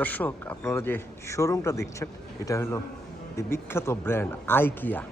দর্শক, আপনারা যে শোরুমটা দেখছেন, এটা হলো যে বিখ্যাত ব্র্যান্ড আইকিয়া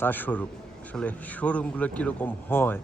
তার শোরুম আসলে শোরুমগুলো কীরকম হয়,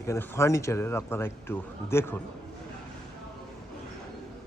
এখানে ফার্নিচারের আপনারা একটু দেখুন।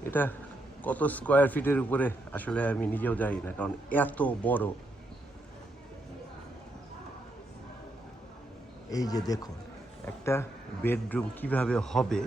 এটা কত স্কোয়ার ফিটের উপরে আসলে আমি নিজেও জানি না, কারণ এত বড়। এই যে দেখুন, একটা বেডরুম কীভাবে হবে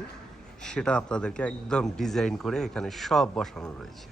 সেটা আপনাদেরকে একদম ডিজাইন করে এখানে সব বসানো রয়েছে।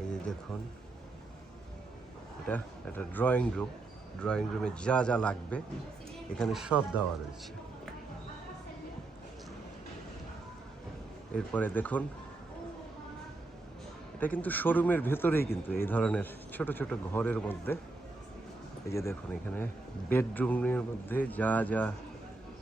এই যে দেখুন, এটা একটা ড্রয়িং রুম ড্রয়িং রুমে যা যা লাগবে এখানে সব দেওয়া রয়েছে। এরপরে দেখুন, এটা কিন্তু শোরুমের ভেতরেই কিন্তু এই ধরনের ছোট ছোট ঘরের মধ্যে। এই যে দেখুন, এখানে বেডরুমের মধ্যে যা যা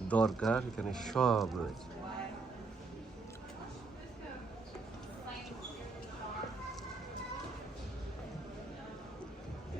দরকার এখানে সব রয়েছে।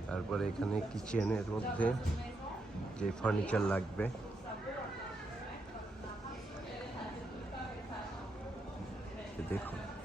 তারপরে এখানে কিচেনের মধ্যে যে ফার্নিচার লাগবে। দেখুন।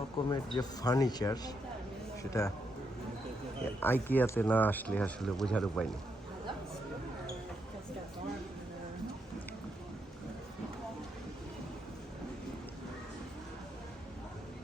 রকমের যে ফার্নিচার সেটা আইকিয়াতে না আসলে আসলে বোঝার উপায় নেই।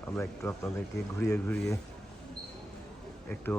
আমরা একটু আপনাদেরকে ঘুরিয়ে ঘুরিয়ে একটু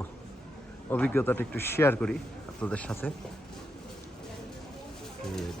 অভিজ্ঞতাটা একটু শেয়ার করি আপনাদের সাথে।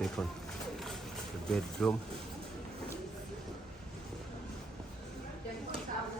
দেখুন বেডরুম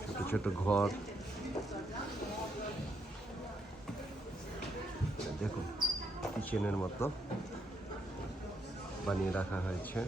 ছোট ছোট ঘর। দেখুন কিচেনের মতো বানিয়ে রাখা হয়েছে।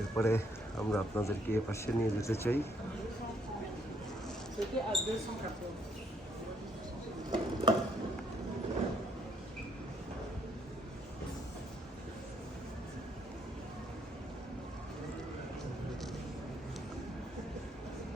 এরপরে আমরা আপনাদেরকে এ পাশে নিয়ে যেতে চাই।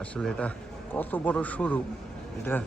আসলে এটা কত বড় শোরুম। এটা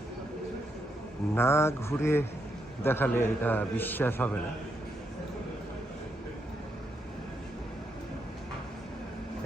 না ঘুরে দেখালে এটা বিশ্বাস হবে না।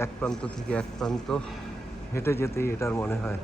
এক প্রান্ত থেকে এক প্রান্ত হেঁটে যেতেই এটার মনে হয়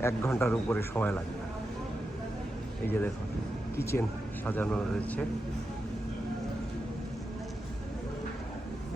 এক ঘণ্টার উপরে সময় লাগবে। এই যে দেখুন, কিচেন সাজানো রয়েছে।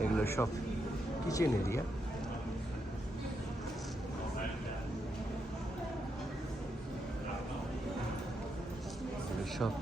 এগুলো সব কিচেন এরিয়া। সব।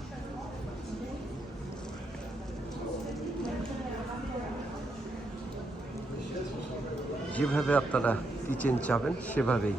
যেভাবে আপনারা কিচেন চাবেন সেভাবেই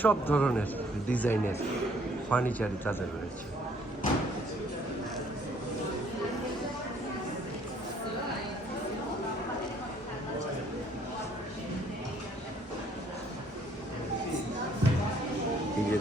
সব ধরনের ডিজাইনের ফার্নিচারই তাদের রয়েছে।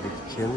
দেখছেন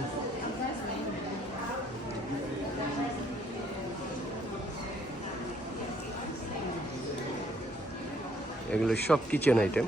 এগুলো সব কিচেন আইটেম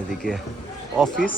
এদিকে অফিস,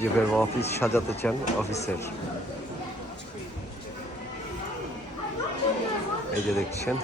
যেভাবে অফিস সাজাতে চান, অফিসের। এই যে দেখছেন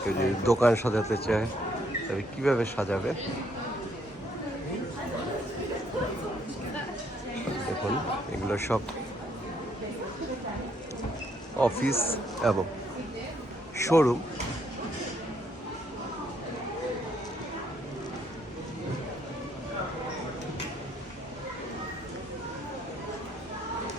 কেউ যদি দোকান সাজাতে চায় তবে কীভাবে সাজাবে? দেখুন, এগুলো সব অফিস এবং শোরুম।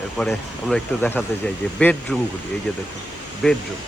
এরপরে আমরা একটু দেখাতে চাই যে বেডরুমগুলি, এই যে দেখুন, বেডরুম।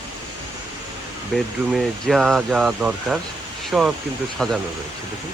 বেডরুমে যা যা দরকার, সব কিন্তু সাজানো রয়েছে, দেখুন।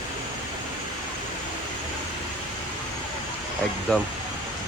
একদম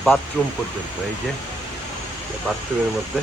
বাথরুম পর্যন্ত, এই যে বাথরুমের মধ্যে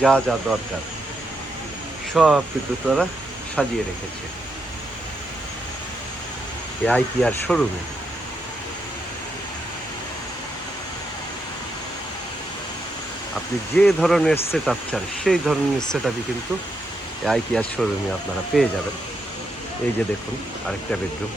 যা যা দরকার, সব কিন্তু তারা সাজিয়ে রেখেছে। এই আইপিআর শোরুমে আপনি যে ধরনের সেট আপ চান, সেই ধরনের সেট আপই কিন্তু আইকিয়ার শোরুমে আপনারা পেয়ে যাবেন। এই যে দেখুন, আরেকটা বেডরুম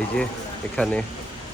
এই যে এখানে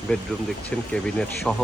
বেডরুম দেখছেন ক্যাবিনেট সহ।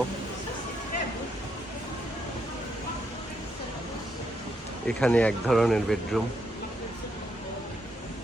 এখানে এক ধরনের বেডরুম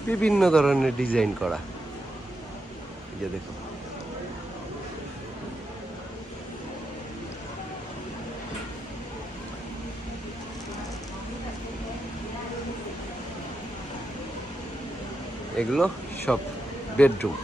বিভিন্ন ধরনের ডিজাইন করা। যে দেখুন। এগুলো সব বেডরুম।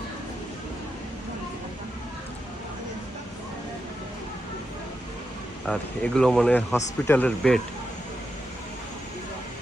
আর এগুলো মানে হসপিটালের বেড।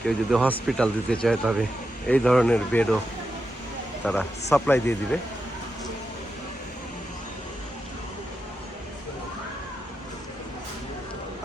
কেউ যদি হসপিটাল দিতে চায় তবে এই ধরনের বেডও তারা সাপ্লাই দিয়ে দিবে।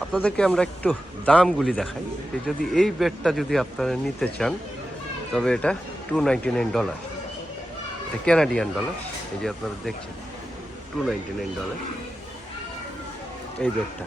আপনাদেরকে আমরা একটু দামগুলি দেখাই। যদি এই বেডটা যদি আপনারা নিতে চান, তবে এটা টু নাইন ডলার এটা ক্যানাডিয়ান ডলার এই যে আপনারা দেখছেন টু নাইন ডলার এই বেডটা।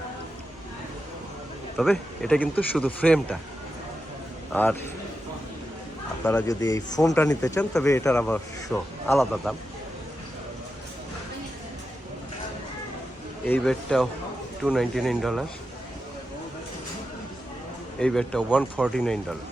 তবে এটা কিন্তু শুধু ফ্রেমটা। আর আপনারা যদি এই ফোনটা নিতে চান, তবে এটার অবশ্য আলাদা দাম। এই বেডটাও টু নাইন ডলার এই বেডটা ওয়ান ফর্টি নাইন ডলার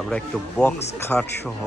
আমরা একটু বক্স খাট সহ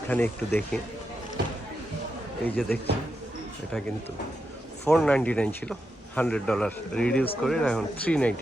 এখানে একটু দেখি। এই যে দেখছি, এটা কিন্তু ফোর নাইন ছিল। হান্ড্রেড ডলার রিডিউস করে, এখন থ্রি নাইন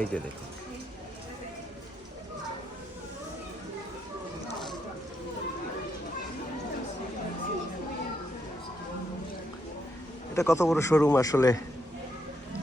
এই যে দেখুন। এটা কত বড় শোরুম আসলে?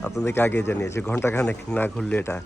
আপনাদেরকে আগে জানিয়েছে ঘন্টাখানেক না ঘুরলে এটা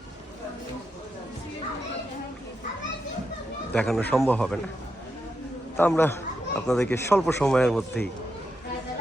দেখানো সম্ভব হবে না। তা আমরা আপনাদেরকে স্বল্প সময়ের মধ্যেই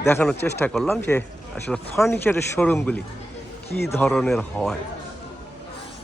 দেখানোর চেষ্টা করলাম যে আসলে ফার্নিচারের শোরুমগুলি কি ধরনের হয়।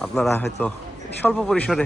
আপনারা হয়তো স্বল্প পরিসরে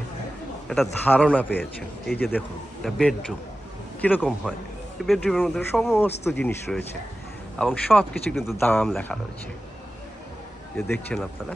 একটা ধারণা পেয়েছেন। এই যে দেখুন, এটা বেডরুম কীরকম হয়? বেডরুমের মধ্যে সমস্ত জিনিস রয়েছে। এবং সব কিছু কিন্তু দাম লেখা রয়েছে। যে দেখছেন আপনারা।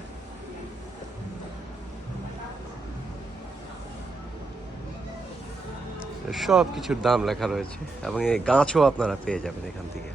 সব কিছুর দাম লেখা রয়েছে এবং এই গাছও আপনারা পেয়ে যাবেন এখান থেকে।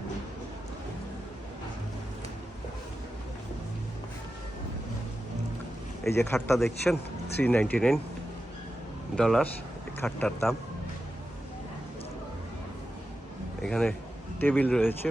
এই যে খাটটা দেখছেন থ্রি নাইনটি নাইন ডলার এই খাটটার দাম। এখানে টেবিল রয়েছে।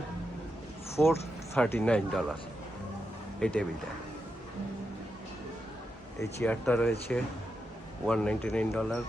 Four thirty nine dollar. এই টেবিলটা। এই চেয়ারটা রয়েছে ওয়ান নাইনটি নাইন ডলার।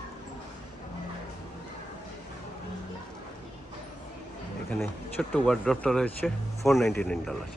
এখানে ছোট্ট ওয়ার্ড্রপটা রয়েছে ফোর নাইনটি নাইন ডলার।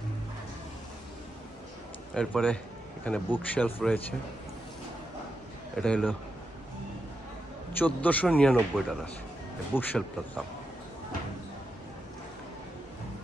এরপরে এখানে বুক শেলফ রয়েছে। এটা হলো চোদ্দোশো নিরানব্বই ডলার। বুক শেলফটার দাম।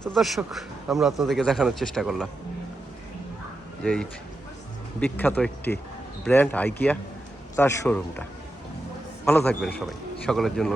তো দর্শক, আমরা আপনাদেরকে দেখানোর চেষ্টা করলাম যে এই বিখ্যাত একটি ব্র্যান্ড আইকিয়া তার শোরুমটা। ভালো থাকবেন সবাই। সকলের জন্য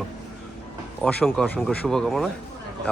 অসংখ্য অসংখ্য শুভকামনা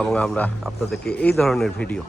এবং আমরা আপনাদেরকে এই ধরনের ভিডিও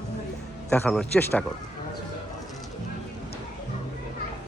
দেখানোর চেষ্টা করব।